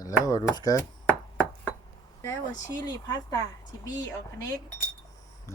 Hello, Aruska. แล้วว่าชิลีพาสต้าชิบี้ออร์แกนิก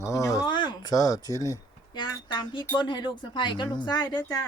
Oh, พี่น้อง ciao, chili. ยาตามพริกบนให้ลูกสะใภ้ก็ลูกชายเด้อจ้า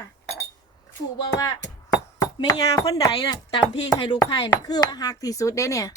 ผูกว่าว่าแม่ยาคนใดน่ะตามพริกให้ลูกไผ่นี่คือว่าฮักที่สุดเด้เนี่ย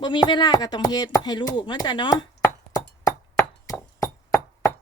บ่มีเวลาก็ต้องเฮ็ดให้ลูกเนาะจ้ะเนาะ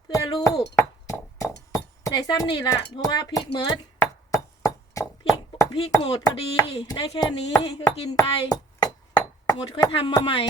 เพื่อลูกได้ซ้ำนี่ละเพราะว่าพริกเมิด พริกพริกหมดพอดี ได้แค่นี้ก็กินไป หมดค่อยทำมาใหม่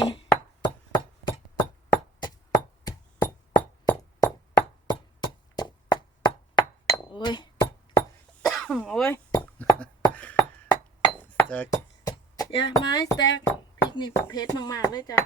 โอ้ยโอ้ย Tack. อย่าไม้สแต็กพริกนี่เผ็ดมาก ๆ เลยจ้ะ